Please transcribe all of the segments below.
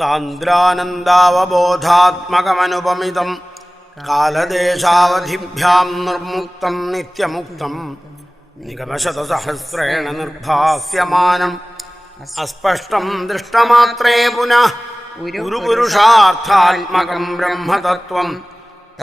സാന്ദ്രാനന്ദാവബോധാത്മകമനുപമിതം കാലദേശാവധിഭ്യാം നിർമുക്തം നിത്യമുക്തം. നിഗമശതസഹസ്രേണ നിർഭാസ്യമാനം. അസ്പഷ്ടം ദൃഷ്ടമാത്രേ പുനഃ. ഗുരുപുരുഷാർത്ഥാത്മകം ബ്രഹ്മതത്വം.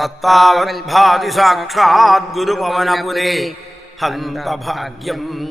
തത്താവത് ഭാതി സാക്ഷാത് ഗുരുപവനപുരേ ഹന്ത ഭാഗ്യം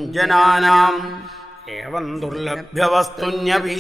ജനാനാം ഏവം ദുർലഭ്യവസ്തുന്യപി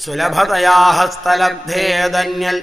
സുലഭതയാ ഹസ്തലബ്ധേദന്യൽ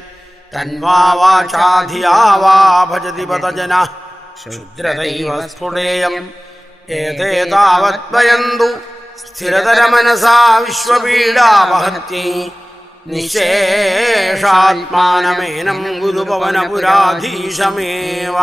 തന്വാ വാചാധിയാ വാ ഭജതി പതജന ക്ഷുദ്രദൈവ സ്ഫുടേയം ഏതേ താവത് വയന്തു സ്ഥിരതരമനസാ വിശ്വപീഡാവഹത്യൈ നിശേഷാത്മാനമേനം ഗുരുപവനപുരാധീശമേവ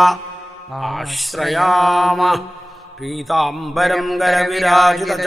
ആശ്രയാമ पीताम्बरम् गरविराजित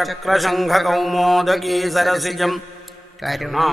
करुणा